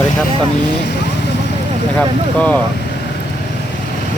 วัสดีครับตอนนี้นะครับก็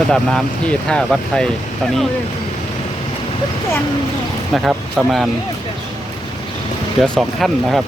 ระดับน้ำที่ท่าวัดไทยตอนนี้นะครับ ประมาณเหลือสองขั้นนะครับ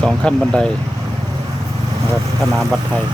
สองขั้นบันไดนะครับท่าน้ำวัดไทย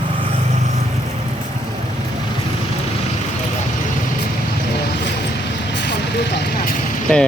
แต่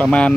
ประมาณ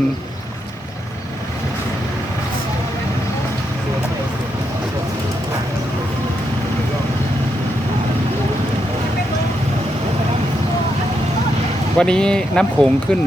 วันนี้น้ำโขงขึ้น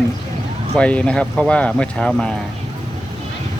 ไวนะครับ เพราะว่าเมื่อเช้ามา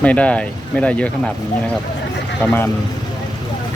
ไม่ได้ไม่ได้เยอะขนาดนี้นะครับ ประมาณ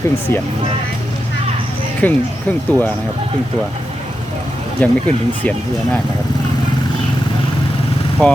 ครึ่งเสียนครึ่งครึ่งตัวนะครับ ครึ่งตัว ยังไม่ขึ้นถึงเสียนพญานาคนะครับ พอ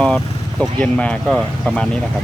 ตกเย็นมาก็ประมาณนี้นะครับ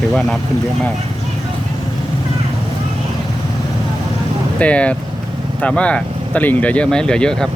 ถือว่าน้ำขึ้นเยอะมาก แต่ถามว่าตลิ่งเหลือเยอะไหมเหลือเยอะครับ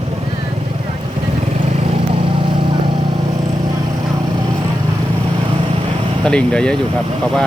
ตลิ่งเหลือเยอะอยู่ครับ เพราะว่า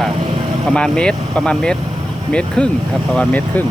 ประมาณเมตรประมาณเมตร เมตรครึ่งครับ ประมาณเมตรครึ่ง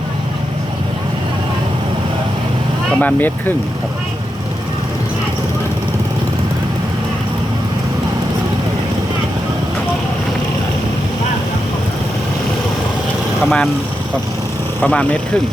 ประมาณเมตรครึ่งครับ ประมาณประประมาณเมตรครึ่ง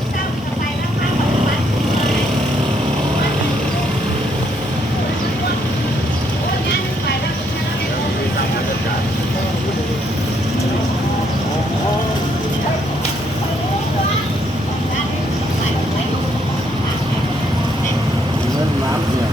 เงินน้ำเนี่ย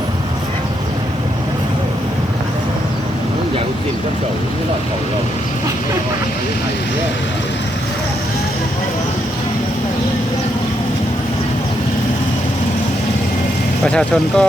อย่างกินก็เก่าไม่รอดเก่าเราไทยเนี่ย ประชาชนก็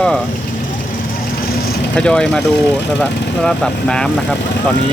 ทยอยมาดูระดับระดับน้ำนะครับ ตอนนี้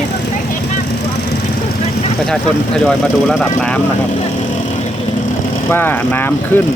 ประชาชนทยอยมาดูระดับน้ำนะครับ ว่าน้ำขึ้น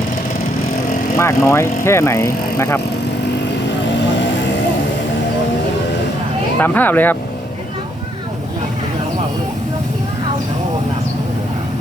มากน้อยแค่ไหนนะครับ ตามภาพเลยครับ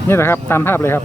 นี่แหละครับตามภาพเลยครับ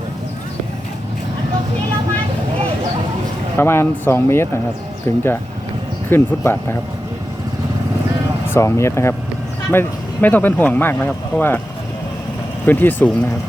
ประมาณ 2 เมตรนะครับ ถึงจะขึ้นฟุตบาทนะครับ 2 เมตรนะครับ ไม่ไม่ต้องเป็นห่วงมากนะครับ เพราะว่าพื้นที่สูงนะครับ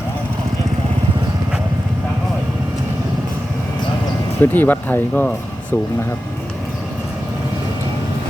พื้นที่วัดไทยก็สูงนะครับ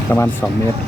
ประมาณ 2 เมตร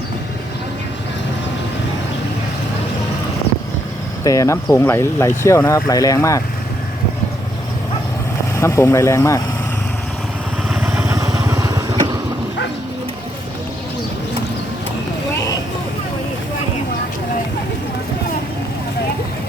แต่น้ำโขงไหลไหลเชี่ยวนะครับ ไหลแรงมาก น้ำโขงไหลแรงมาก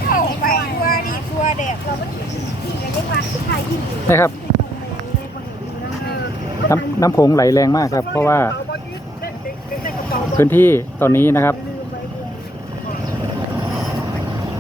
เข้าไปทั่วนี่ทั่วเด็กเราก็ที่จะได้มาที่ไทยยิ นดีนะครับ น้ำน้ำโขงไหลแรงมากครับ เพราะว่า พื้นที่ตอนนี้นะครับ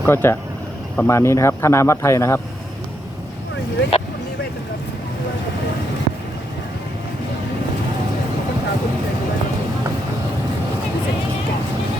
ก็จะประมาณนี้นะครับท่าน้ำวัดไทยนะครับ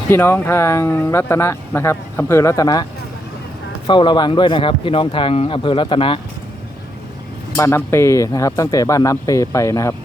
พี่น้องทางรัตนะนะครับอำเภอรัตนะ เฝ้าระวังด้วยนะครับ พี่น้องทางอำเภอรัตนะ บ้านน้ำเปนะครับ ตั้งแต่บ้านน้ำเปไปนะครับ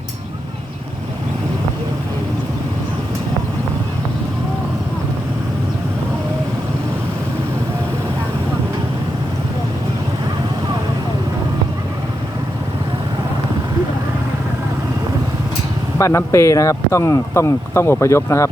บ้านน้ำเปนะครับต้องต้องต้องอพยพนะครับ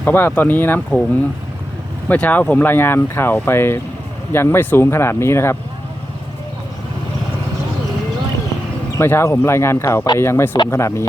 เพราะว่าตอนนี้น้ำโขงเมื่อเช้าผมรายงานข่าวไปยังไม่สูงขนาดนี้นะครับ เมื่อเช้าผมรายงานข่าวไปยังไม่สูงขนาดนี้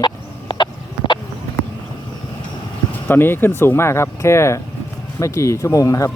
ตอนนี้ขึ้นสูงมากครับ แค่ไม่กี่ชั่วโมงนะครับ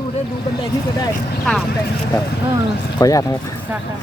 ดูได้ดูบันไดที่ก็ได้ค่ะบันไดที่ก็ได้เออขออนุญาตนะครับ ค่ะค่ะ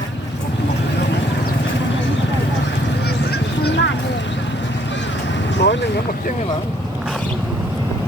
ร้อยหนึ่งครับหมดเจ๊งเหรอ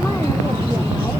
ไม่เห็นเดียว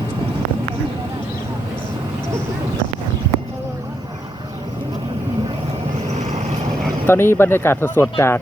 ตอนนี้บรรยากาศสดๆจาก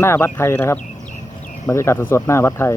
หน้าวัดไทยนะครับ บรรยากาศสดๆหน้าวัดไทย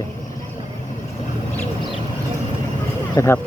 นะครับ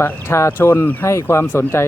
ประชาชนให้ความสนใจ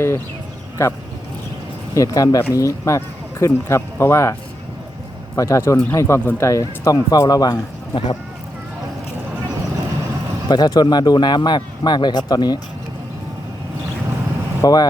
กับเหตุการณ์แบบนี้มากขึ้นครับ เพราะว่าประชาชนให้ความสนใจต้องเฝ้าระวังนะครับ ประชาชนมาดูน้ำมากมากเลยครับตอนนี้ เพราะว่า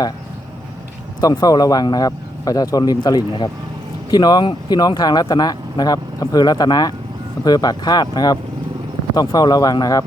ต้องเฝ้าระวังนะครับ ประชาชนริมตลิ่งนะครับ พี่น้องพี่น้องทางรัตนะนะครับอำเภอรัตนะอำเภอปากคาดนะครับ ต้องเฝ้าระวังนะครับ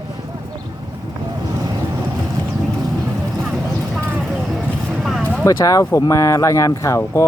เมื่อเช้าผมมารายงานข่าวก็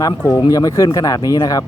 น้ำโขงยังไม่ขึ้นขนาดนี้นะครับ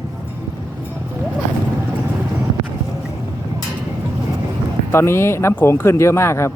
ตอนนี้น้ำโขงขึ้นเยอะมากครับ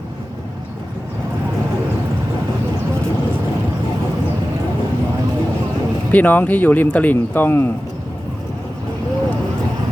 พี่น้องที่อยู่ริมตลิ่งต้อง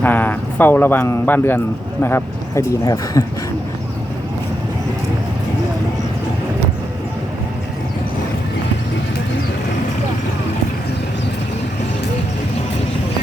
อเฝ้าระวังบ้านเรือนนะครับ ให้ดีนะครับ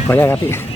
ขออนุญาตครับพี่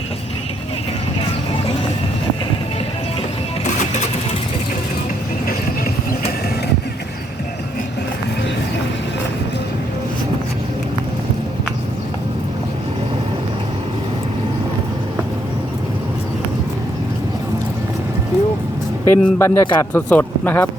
เป็นบรรยากาศสดๆนะครับ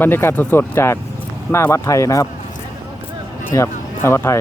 บรรยากาศสดๆจากหน้าวัดไทยนะครับนี่ครับหน้าวัดไทย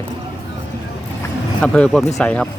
อำเภอพลพิสัยครับ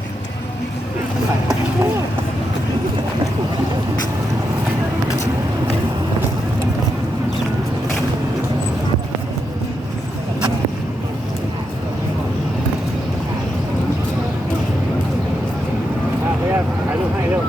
ถ่ายรูปให้เร็ว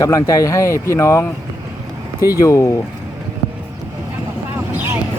กำลังใจให้พี่น้องที่อยู่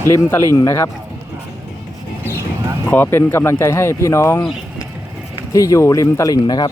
ริมตลิ่งนะครับ ขอเป็นกำลังใจให้พี่น้องที่อยู่ริมตลิ่งนะครับ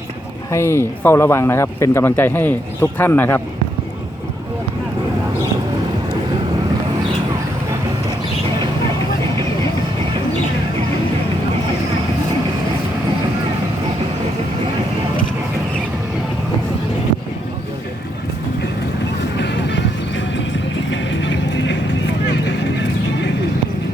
ให้เฝ้าระวังนะครับ เป็นกำลังใจให้ทุกท่านนะครับ